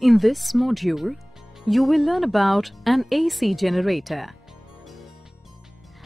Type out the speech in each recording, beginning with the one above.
In this module, you will learn about an AC generator.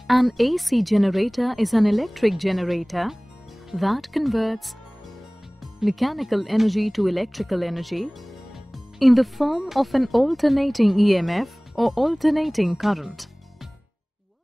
An AC generator is an electric generator that converts mechanical energy to electrical energy in the form of an alternating EMF or alternating current.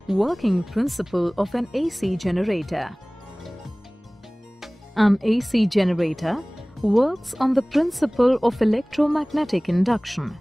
Working principle of an AC generator. An AC generator works on the principle of electromagnetic induction.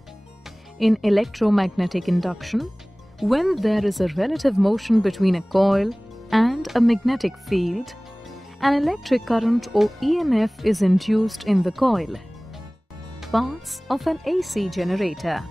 In electromagnetic induction, when there is a relative motion between a coil and a magnetic field, an electric current or EMF is induced in the coil. Parts of an AC generator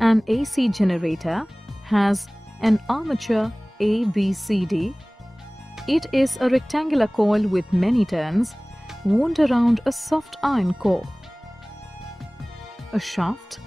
An AC generator has an armature ABCD. It is a rectangular coil with many turns wound around a soft iron core. A shaft,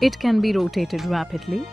it can be rotated rapidly.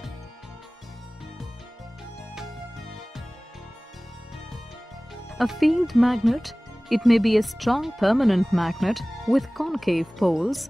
A field magnet, it may be a strong permanent magnet with concave poles.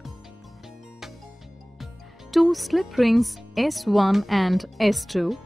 Two slip rings S1 and S2.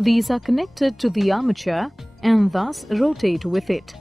These are connected to the armature and thus rotate with it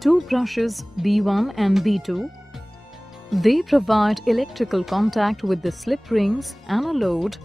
two brushes B1 and B2. They provide electrical contact with the slip rings and a load,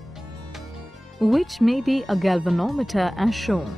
which may be a galvanometer as shown.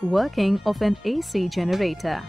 Working of an AC generator.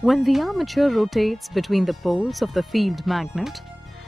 When the armature rotates between the poles of the field magnet,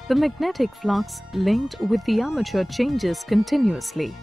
the magnetic flux linked with the armature changes continuously.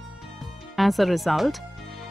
As a result,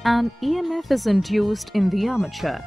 an EMF is induced in the armature.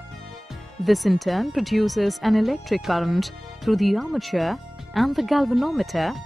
This in turn produces an electric current through the armature and the galvanometer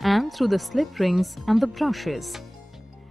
and through the slip rings and the brushes.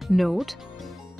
Note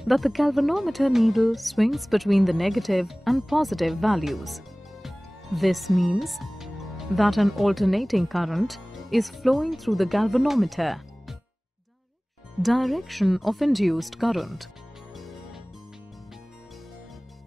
that the galvanometer needle swings between the negative and positive values. This means that an alternating current is flowing through the galvanometer. Direction of induced current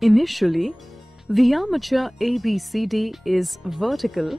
Initially, the armature ABCD is vertical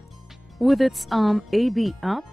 with its arm AB up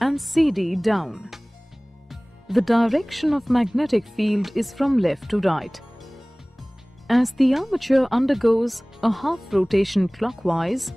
and CD down. The direction of magnetic field is from left to right. As the armature undergoes a half rotation clockwise,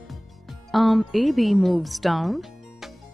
arm AB moves down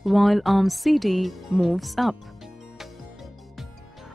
while arm CD moves up.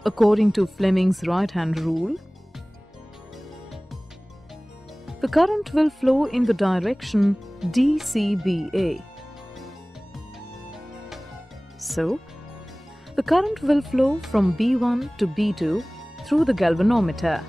According to Fleming's right-hand rule, the current will flow in the direction DCBA. So, the current will flow from B1 to B2 through the galvanometer.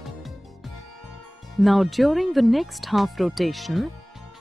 Now during the next half rotation,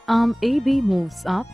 arm AB moves up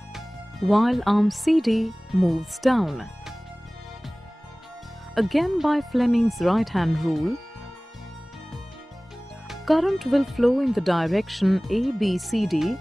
while arm CD moves down. Again by Fleming's right-hand rule, current will flow in the direction ABCD,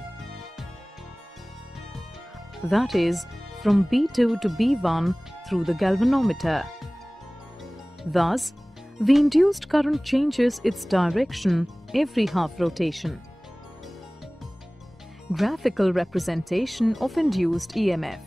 that is, from B2 to B1 through the galvanometer. Thus, the induced current changes its direction every half rotation. Graphical representation of induced EMF.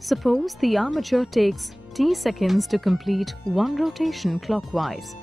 Suppose the armature takes t seconds to complete one rotation clockwise.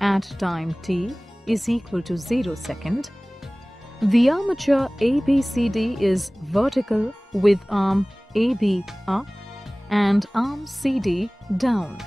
At time t, is equal to 0 second, the armature ABCD is vertical with arm AB up and arm CD down.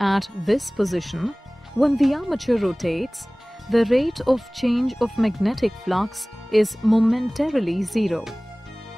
At this position, when the armature rotates, the rate of change of magnetic flux is momentarily zero.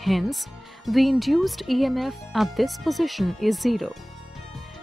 Hence, the induced EMF at this position is zero.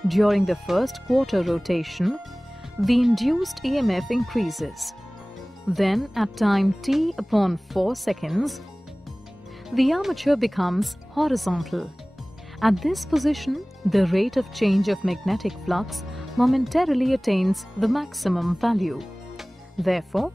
During the first quarter rotation, the induced EMF increases. Then at time t upon 4 seconds, the armature becomes horizontal. At this position, the rate of change of magnetic flux momentarily attains the maximum value. Therefore,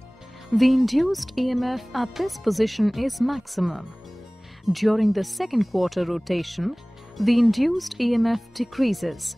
the induced EMF at this position is maximum. During the second quarter rotation, the induced EMF decreases.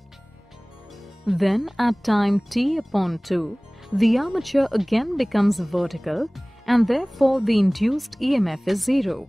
Then at time t upon 2, the armature again becomes vertical and therefore the induced EMF is zero.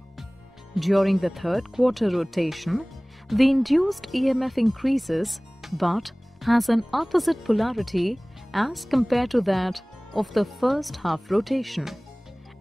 During the third quarter rotation, the induced EMF increases but has an opposite polarity as compared to that of the first half rotation.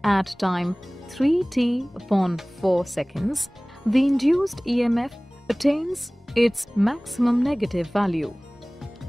At time 3t upon 4 seconds, the induced EMF attains its maximum negative value.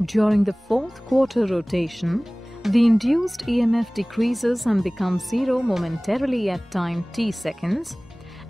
During the fourth quarter rotation, the induced EMF decreases and becomes zero momentarily at time t seconds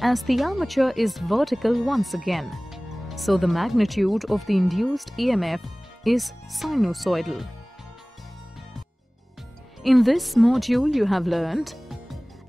as the armature is vertical once again. So the magnitude of the induced EMF is sinusoidal. In this module you have learned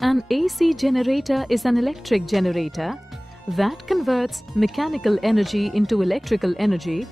an AC generator is an electric generator that converts mechanical energy into electrical energy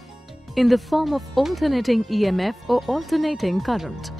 in the form of alternating EMF or alternating current.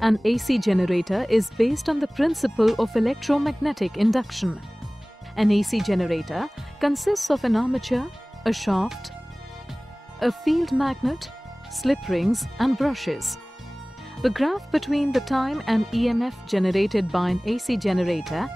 An AC generator is based on the principle of electromagnetic induction. An AC generator consists of an armature, a shaft, a field magnet, slip rings and brushes. The graph between the time and EMF generated by an AC generator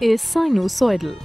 is sinusoidal.